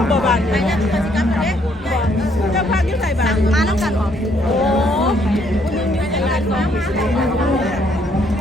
านไปแล้วจะสิกับเด้เจ้าพักยู่ใส่บาตรมาน้ำกันบ่โอ้คุณนึงยู่จังหวัดสอง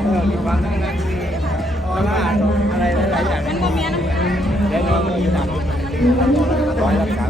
เออมีวามนั่งนั่งดีตลาดอะไรหลายๆอย่างมันบ่เมียน้ำกันเดี๋ยวน้องมันอยู่ตามร้อยรักษา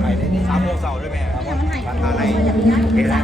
ไปได้สามโมงเสาร์ด้วยแม่ พันอะไรเวลา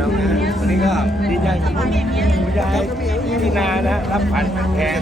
น้องนะวันนี้ก็ดีใจคุณยายพี่นานะรับผันแทน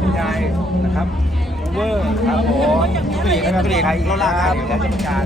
คุณยายนะครับเวอร์ครับผมพี่นะครับพี่ใครเขาลากครับอยากจะประกาศ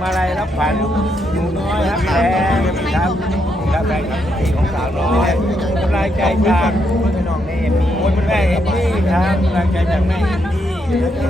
มาอะไรรับผันหนูน้อยรับแทนครับรับแรงกับสีของสาวน้อยกำลังใจจากคุณแม่เอ็มมี่ครับกำลังใจจากแม่เอ็มมี่ แล้วก็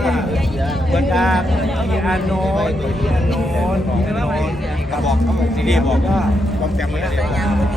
เบิร์ดาพี่อาโนนพี่อาโนนพี่อาโนนครับบอกเขาบอกซีดีบอกก็ต้องจำไว้นะ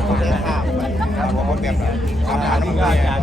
ต้องจะภาพครับบอกเขาแบบทำงานที่ว่าอย่าง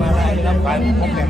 มาไล่รับฟันผมแบบ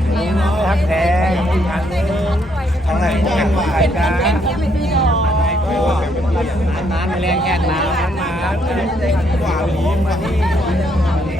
ทักแทงที่งานนี้ทางไหนก็เป็นใครกันอันนั้นแรงแค่น้ำมาหวานหลีมาที่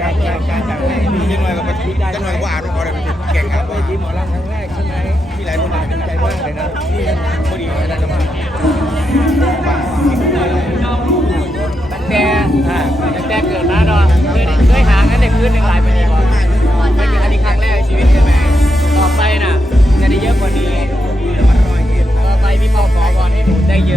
การการจากไหนมียังไงก็ไปคุยได้ยังไงว่าอ่านก็ได้เก่งครับ